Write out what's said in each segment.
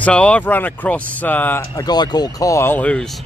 So I've run across uh, a guy called Kyle who's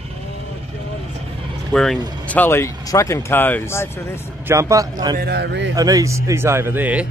wearing Tully Truck and Co's Mates with this. jumper, and, bad over here. and he's he's over there,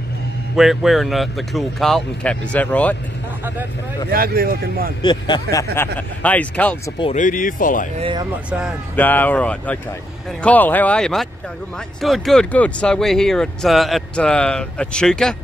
wear, wearing the, the cool Carlton cap. Is that right? The ugly looking one. Hey, he's Carlton support. Who do you follow? Yeah, I'm not saying. No, all right, okay. Anyway. Kyle, how are you, mate? Going good, mate. Good, good, good. So we're here at uh, at uh, at Echuca,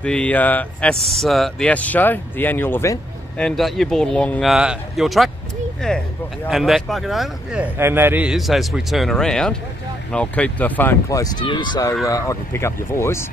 the uh, S uh, the S show, the annual event, and uh, you brought along uh, your truck, Yeah. And that- bucket over. Yeah. and that is as we turn around, and I'll keep the phone close to you so uh, I can pick up your voice.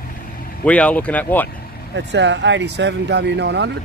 We are looking at what? It's uh, 87 W900.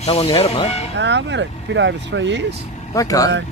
How long you had it, mate? Uh, I've had it a bit over three years. Okay. So,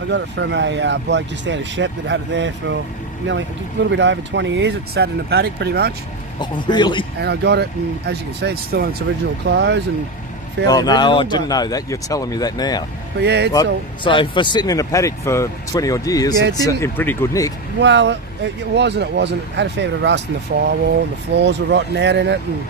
I got it from a uh, bloke just out of Shep that had it there for nearly a little bit over 20 years. It sat in the paddock pretty much. Oh, really? And, and I got it, and as you can see, it's still in its original clothes and fairly Oh no, original, I didn't know that. You're telling me that now. But yeah, it's Right, all. so for sitting in a paddock for 20 odd years, Yeah, it's uh, didn't- in pretty good nick. Well, it, it wasn't. it wasn't. It had a fair bit of rust in the firewall, and the floors were rotting out in it, and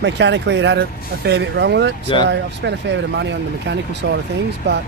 mechanically it had a, a fair bit wrong with it. So Yeah. I've spent a fair bit of money on the mechanical side of things, but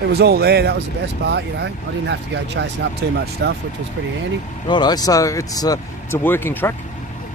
it was all there. That was the best part, you know. I didn't have to go chasing up too much stuff, which was pretty handy. Righto, so it's uh, it's a working truck.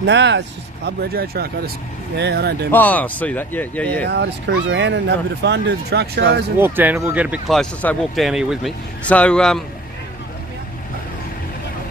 Nah, it's just a club rego truck. I just, yeah, I don't do much. Oh, much. I see that. Yeah, yeah, yeah, yeah. no, I just cruise around and have a bit of fun, do the truck shows. So and, walk down, and we'll get a bit closer. So walk down here with me. So, um,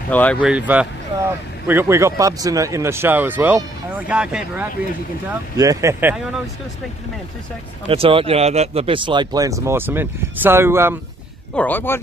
hello, we've uh, uh, we got we got Bubs in the in the show as well. I can't keep her happy, as you can tell. Yeah, Hang on, I was going to speak to the man. Two seconds. I'm that's all right. You know, that, the best laid plans are more cement. So, um, all right, what?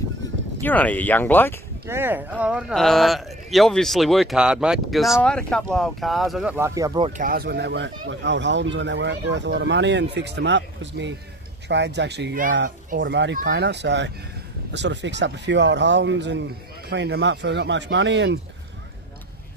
You're only a young bloke. Yeah, oh, I don't know. Uh, you obviously work hard, mate. Because No, I had a couple of old cars. I got lucky. I brought cars when they weren't like old Holdens when they weren't worth a lot of money and fixed them up because me trade's actually uh, automotive painter. So I sort of fixed up a few old Holdens and cleaned them up for not much money. And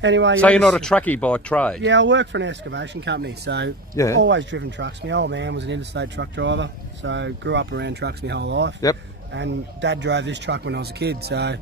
anyway, so yeah, you're not a truckie by trade. Yeah, I work for an excavation company, so Yeah. always driven trucks. My old man was an interstate truck driver, so grew up around trucks my whole life. Yep. And Dad drove this truck when I was a kid, so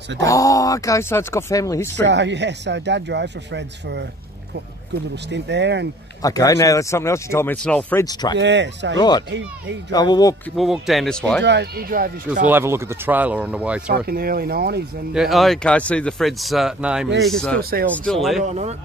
so Dad, Oh, okay. So it's got family history. so yeah, so Dad drove for Fred's for a good little stint there, and okay, now that's something else you told me. It's an old Fred's truck. yeah, so Right. he he, he Oh, drove. we'll walk. We'll walk down this he way drove he drove his because we'll have a look at the trailer on the way through. back in the early nineties, and Yeah. um, Oh, okay. I see the Fred's uh, name yeah, you is can still uh, see all the still there. on it.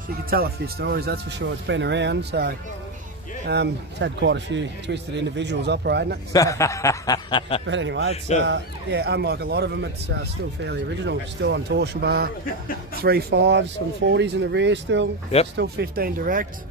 So you can tell a few stories, that's for sure. It's been around, so. Um, it's had quite a few twisted individuals operating it. so- but anyway, it's uh, yeah, unlike a lot of them, it's uh, still fairly original. Still on torsion bar, three fives and forties in the rear still. Yep. Still 15 direct.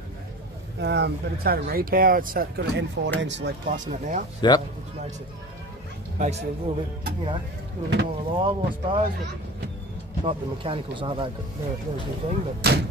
Um, but it's had a repower. It's got an N14 Celect Plus in it now. so- Yep. Which makes it makes it a little bit, you know, a little bit more reliable, I suppose. But not the mechanicals aren't that. They're, they're a good thing, but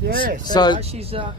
yeah. So, So- she's uh,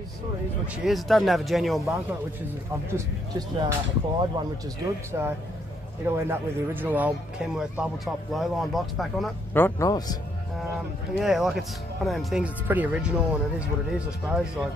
she's sort of is what she is. It doesn't have a genuine bunker, which is I've just just uh, acquired one, which is good. So it'll end up with the original old Kenworth bubble top low line box back on it. Right. Nice. Um, but yeah, like it's one of them things. It's pretty original, and it is what it is, I suppose. Like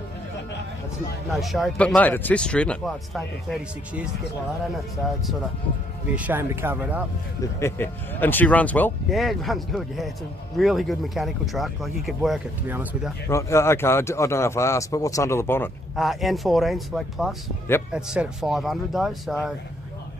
it's no show. But mate, it's history, isn't it? well, it's taken 36 years to get like that, hasn't it? So it's sort of it'd be a shame to cover it up. and she runs well. Yeah, it runs good. Yeah, it's a really good mechanical truck. Like you could work it, to be honest with you. Right. Uh, okay. I, d- I don't know if I asked, but what's under the bonnet? Uh, N14 Celect Plus. Yep. It's set at 500 though, so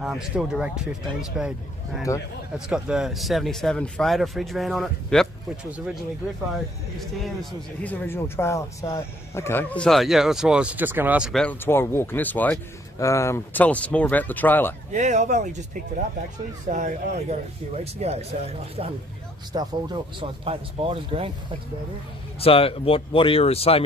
um, still direct 15 speed. And Okay. It's got the 77 freighter fridge van on it, Yep. which was originally Griffo just here. This was his original trailer. So Okay. So yeah, that's what I was just going to ask about. That's why we're walking this way. Um, tell us more about the trailer. yeah, I've only just picked it up actually. So I only got it a few weeks ago. So I've done stuff all to it besides paint the spiders green. That's about it. So what what era is same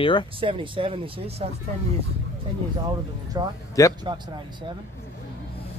era? 77 this is, so it's 10 years 10 years older than the truck. Yep. The truck's an 87.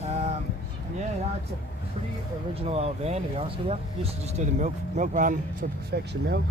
Um, yeah, no, it's a pretty original old van to be honest with you. Used to just do the milk milk run for perfection milk.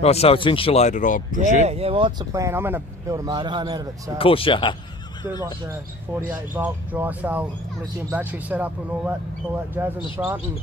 Right. So it's insulated, I presume. Yeah, yeah, well, it's the plan. I'm going to build a motorhome out of it. So Of course you are. Do like the 48 volt dry cell lithium battery setup and all that, all that jazz in the front, and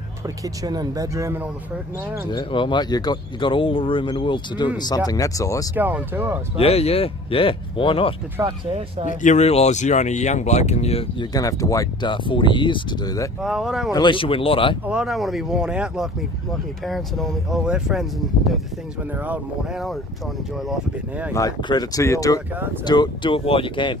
put a kitchen and bedroom and all the fruit in there. Yeah, well, mate, you got you got all the room in the world to do it in Mm, something that size. Go on tour, I suppose. Yeah, yeah, yeah. Why not? The truck's there, so. You realise you're only a young bloke and you, you're going to have to wait uh, 40 years to do that. Well, I don't want Unless to. you win lotto. Well, I don't want to be worn out like me, like my parents and all, me, all their friends and do the things when they're old and worn out. I want to try and enjoy life a bit now. You Mate, know? credit to you. Do it, hard, so do it, do it while you can.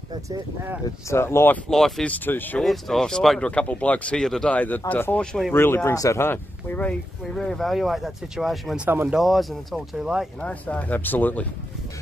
That's it. Now, It's So, uh, life. Life is too short. is too I've short. spoken to a couple of blokes here today that uh, Unfortunately, really uh, brings that home. we re we reevaluate that situation when someone dies and it's all too late. You know, so Absolutely.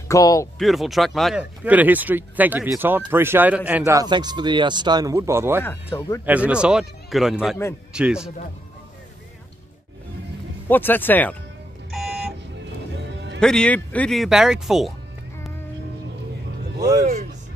Kyle, beautiful truck, mate. Yeah, Bit of history. Thank you for your time. Appreciate it. Thanks and uh, thanks for the uh, stone and wood, by the way. yeah, it's all good. As Get an into it. aside, good on you, mate. mate. 'em in. Cheers. Have a good day. What's that sound? Who do you who do you barrack for? The blues.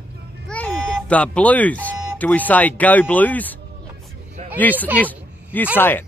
The Blues. Do we say go Blues? You you you say it.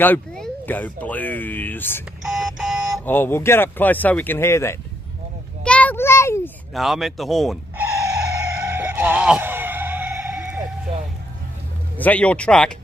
Go Blues? go Blues. Oh, we'll get up close so we can hear that. Go Blues! No, I meant the horn. Oh. Is that your truck?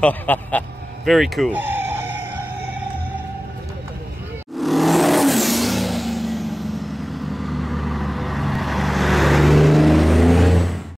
Very cool.